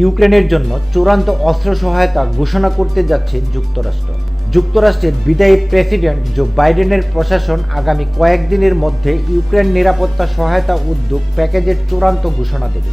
ইউক্রেনের জন্য চূড়ান্ত অস্ত্র সহায়তা ঘোষণা করতে যাচ্ছে যুক্তরাষ্ট্র। যুক্তরাষ্ট্রের বিদায়ী প্রেসিডেন্ট জো বাইডেনের প্রশাসন আগামী কয়েকদিনের মধ্যে ইউক্রেন নিরাপত্তা সহায়তা উদ্যোগ প্যাকেজের চূড়ান্ত ঘোষণা দেবে।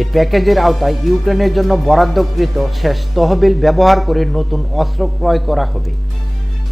এই প্যাকেজের আওতায় ইউক্রেনের জন্য বরাদ্দকৃত শেষ তহবিল ব্যবহার করে নতুন অস্ত্র ক্রয় করা হবে।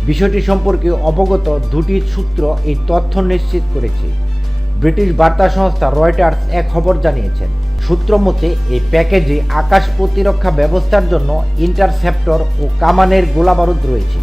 বিষয়টি সম্পর্কে অবগত দুটি সূত্র এই তথ্য নিশ্চিত করেছে। ব্রিটিশ বার্তা সংস্থা রয়টার্স এক খবর জানিয়েছেন। সূত্র মতে, এই প্যাকেজে আকাশ প্রতিরক্ষা ব্যবস্থার জন্য ইন্টারসেপ্টর ও কামানের গোলাবারুদ রয়েছে।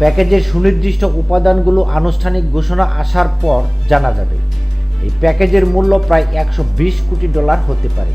প্যাকেজের সুনির্দিষ্ট উপাদানগুলো আনুষ্ঠানিক ঘোষণা আসার পর জানা যাবে। এই প্যাকেজের মূল্য প্রায় একশো বিশ কোটি ডলার হতে পারে।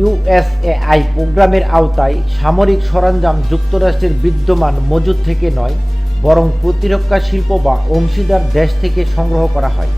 ইউএসএআই প্রোগ্রামের আওতায় সামরিক সরঞ্জাম যুক্তরাষ্ট্রের বিদ্যমান মজুদ থেকে নয়, বরং প্রতিরক্ষা শিল্প বা অংশীদার দেশ থেকে সংগ্রহ করা হয়।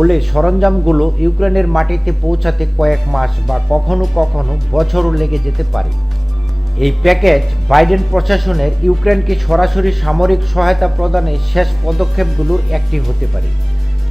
ফলে সরঞ্জামগুলো ইউক্রেনের মাটিতে পৌঁছাতে কয়েক মাস বা কখনো কখনো বছরও লেগে যেতে পারে। এই প্যাকেজ বাইডেন প্রশাসনের ইউক্রেনকে সরাসরি সামরিক সহায়তা প্রদানে শেষ পদক্ষেপগুলোর একটি হতে পারে।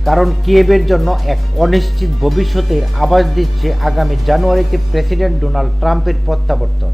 কারণ কিয়েভের জন্য এক অনিশ্চিত ভবিষ্যতের আভাস দিচ্ছে আগামী জানুয়ারিতে প্রেসিডেন্ট ডোনাল্ড ট্রাম্পের প্রত্যাবর্তন।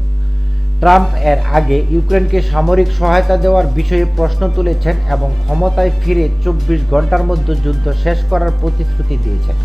ট্রাম্প এর আগে ইউক্রেনকে সামরিক সহায়তা দেওয়ার বিষয়ে প্রশ্ন তুলেছেন এবং ক্ষমতায় ফিরে চব্বিশ ঘণ্টার মধ্যে যুদ্ধ শেষ করার প্রতিশ্রুতি দিয়েছেন।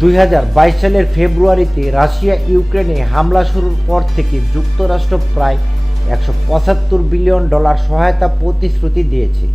দুই হাজার বাইশ সালের ফেব্রুয়ারিতে রাশিয়া ইউক্রেনে হামলা শুরুর পর থেকে যুক্তরাষ্ট্র প্রায় একশো পঁচাত্তর বিলিয়ন ডলার সহায়তা প্রতিশ্রুতি দিয়েছে।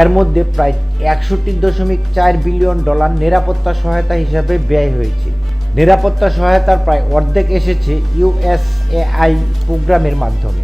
এর মধ্যে প্রায় একষট্টি দশমিক চার বিলিয়ন ডলার নিরাপত্তা সহায়তা হিসাবে ব্যয় হয়েছে। নিরাপত্তা সহায়তার প্রায় অর্ধেক এসেছে ইউএসএআই প্রোগ্রামের মাধ্যমে।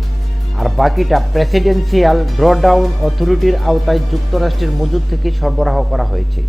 আর বাকিটা প্রেসিডেন্সিয়াল ড্রডাউন অথরিটির আওতায় যুক্তরাষ্ট্রের মজুদ থেকে সরবরাহ করা হয়েছে।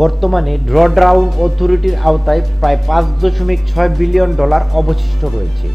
বর্তমানে ড্রডাউন অথরিটির আওতায় প্রায় পাঁচ দশমিক ছয় বিলিয়ন ডলার অবশিষ্ট রয়েছে।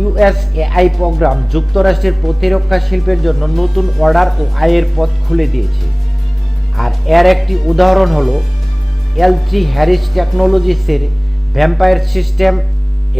ইউএসএআই প্রোগ্রাম যুক্তরাষ্ট্রের প্রতিরক্ষা শিল্পের জন্য নতুন অর্ডার ও আয়ের পথ খুলে দিয়েছে। আর এর একটি উদাহরণ হলো এল থ্রি হ্যারিস টেকনোলজিসের ভ্যাম্পায়ার সিস্টেম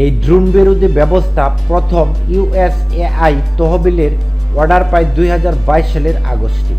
এই ড্রোন বিরোধী ব্যবস্থা প্রথম ইউএসএআই তহবিলের অর্ডার পায় দুই হাজার বাইশ সালের আগস্টে।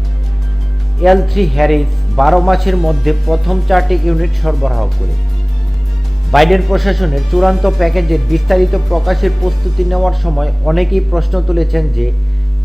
এল থ্রি হ্যারিস বারো মাসের মধ্যে প্রথম চারটি ইউনিট সরবরাহ করে। বাইডেন প্রশাসনের চূড়ান্ত প্যাকেজের বিস্তারিত প্রকাশের প্রস্তুতি নেওয়ার সময় অনেকেই প্রশ্ন তুলেছেন যে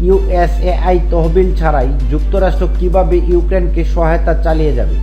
ইউএসএআই তহবিল ছাড়াই যুক্তরাষ্ট্র কীভাবে ইউক্রেনকে সহায়তা চালিয়ে যাবে?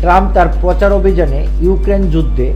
ট্রাম্প তার প্রচার অভিযানে ইউক্রেন যুদ্ধে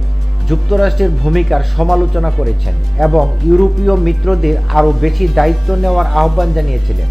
যুক্তরাষ্ট্রের ভূমিকার সমালোচনা করেছেন এবং ইউরোপীয় মিত্রদের আরও বেশি দায়িত্ব নেওয়ার আহ্বান জানিয়েছিলেন।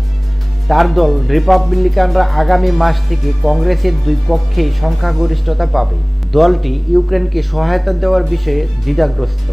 তার দল রিপাবলিকানরা আগামী মাস থেকে কংগ্রেসের দুই কক্ষেই সংখ্যাগরিষ্ঠতা পাবে। দলটি ইউক্রেনকে সহায়তা দেওয়ার বিষয়ে দ্বিধাগ্রস্ত।